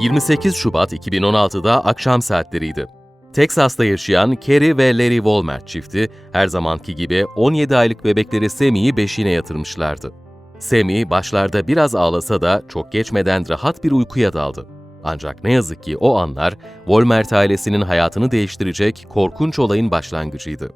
28 Şubat 2016'da akşam saatleriydi. Teksas'ta yaşayan Kerry ve Larry Walmart çifti her zamanki gibi 17 aylık bebekleri Sammy'yi beşiğine yatırmışlardı. Sammy başlarda biraz ağlasa da çok geçmeden rahat bir uykuya daldı. Ancak ne yazık ki o anlar Walmart ailesinin hayatını değiştirecek korkunç olayın başlangıcıydı.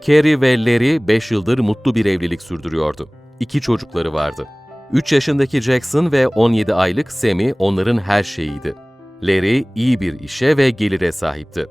Kerry ve Larry 5 yıldır mutlu bir evlilik sürdürüyordu. İki çocukları vardı. 3 yaşındaki Jackson ve 17 aylık Sammy onların her şeyiydi. Larry iyi bir işe ve gelire sahipti.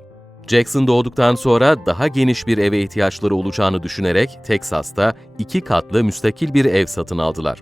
Jackson doğduktan sonra daha geniş bir eve ihtiyaçları olacağını düşünerek Teksas'ta iki katlı müstakil bir ev satın aldılar.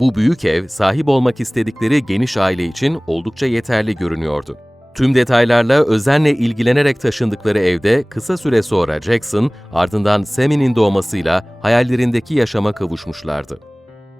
Bu büyük ev sahip olmak istedikleri geniş aile için oldukça yeterli görünüyordu. Tüm detaylarla özenle ilgilenerek taşındıkları evde kısa süre sonra Jackson, ardından Sammy'nin doğmasıyla hayallerindeki yaşama kavuşmuşlardı.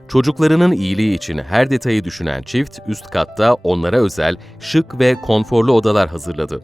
Çocuklarının iyiliği için her detayı düşünen çift, üst katta onlara özel, şık ve konforlu odalar hazırladı.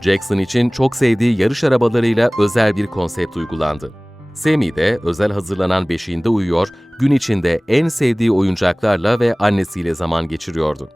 Jackson için çok sevdiği yarış arabalarıyla özel bir konsept uygulandı. Sammy de özel hazırlanan beşiğinde uyuyor, gün içinde en sevdiği oyuncaklarla ve annesiyle zaman geçiriyordu.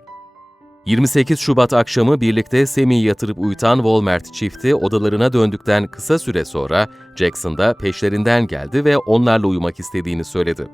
28 Şubat akşamı birlikte Sammy'yi yatırıp uyutan Walmart çifti odalarına döndükten kısa süre sonra Jackson da peşlerinden geldi ve onlarla uyumak istediğini söyledi.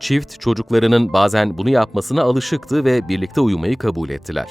Çift çocuklarının bazen bunu yapmasına alışıktı ve birlikte uyumayı kabul ettiler.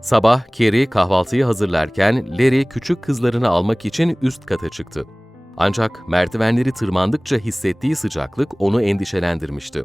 Sabah Kerry kahvaltıyı hazırlarken Larry küçük kızlarını almak için üst kata çıktı. Ancak merdivenleri tırmandıkça hissettiği sıcaklık onu endişelendirmişti.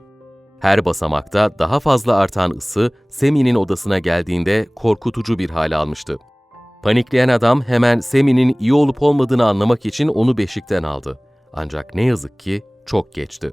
Her basamakta daha fazla artan ısı Semi'nin odasına geldiğinde korkutucu bir hale almıştı. Panikleyen adam hemen Semi'nin iyi olup olmadığını anlamak için onu beşikten aldı. Ancak ne yazık ki çok geçti.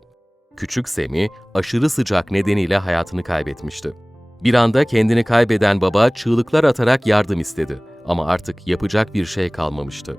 Küçük Semi aşırı sıcak nedeniyle hayatını kaybetmişti. Bir anda kendini kaybeden baba çığlıklar atarak yardım istedi ama artık yapacak bir şey kalmamıştı.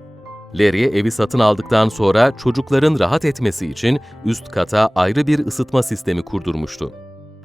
Larry evi satın aldıktan sonra çocukların rahat etmesi için üst kata ayrı bir ısıtma sistemi kurdurmuştu.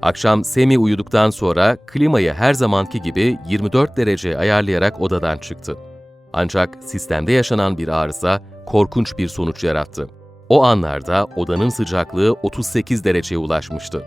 Akşam Semi uyuduktan sonra klimayı her zamanki gibi 24 derece ayarlayarak odadan çıktı. Ancak sistemde yaşanan bir arıza korkunç bir sonuç yarattı. O anlarda odanın sıcaklığı 38 dereceye ulaşmıştı.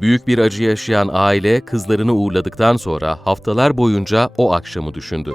Büyük bir acı yaşayan aile kızlarını uğurladıktan sonra haftalar boyunca o akşamı düşündü.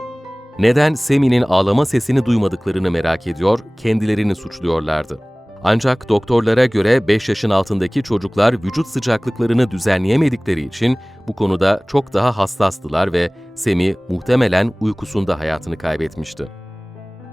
Neden Semi'nin ağlama sesini duymadıklarını merak ediyor, kendilerini suçluyorlardı. Ancak doktorlara göre 5 yaşın altındaki çocuklar vücut sıcaklıklarını düzenleyemedikleri için bu konuda çok daha hassastılar ve Semi muhtemelen uykusunda hayatını kaybetmişti.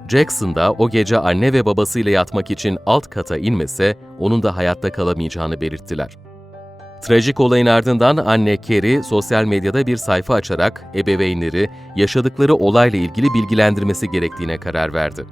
Jackson da o gece anne ve babasıyla yatmak için alt kata inmese onun da hayatta kalamayacağını belirttiler. Trajik olayın ardından anne Kerry sosyal medyada bir sayfa açarak ebeveynleri yaşadıkları olayla ilgili bilgilendirmesi gerektiğine karar verdi.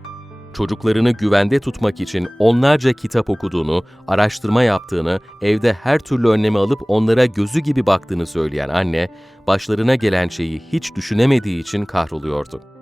Çocuklarını güvende tutmak için onlarca kitap okuduğunu, araştırma yaptığını, evde her türlü önlemi alıp onlara gözü gibi baktığını söyleyen anne, başlarına gelen şeyi hiç düşünemediği için kahroluyordu.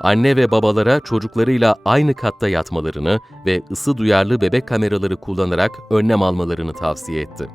Anne ve babalara çocuklarıyla aynı katta yatmalarını ve ısı duyarlı bebek kameraları kullanarak önlem almalarını tavsiye etti.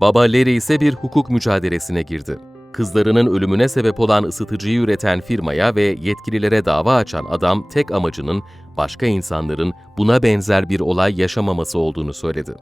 Baba Larry ise bir hukuk mücadelesine girdi. Kızlarının ölümüne sebep olan ısıtıcıyı üreten firmaya ve yetkililere dava açan adam tek amacının başka insanların buna benzer bir olay yaşamaması olduğunu söyledi.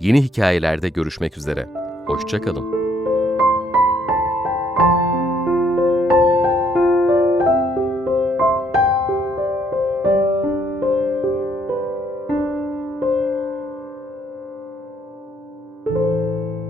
Yeni hikayelerde görüşmek üzere. Hoşçakalın.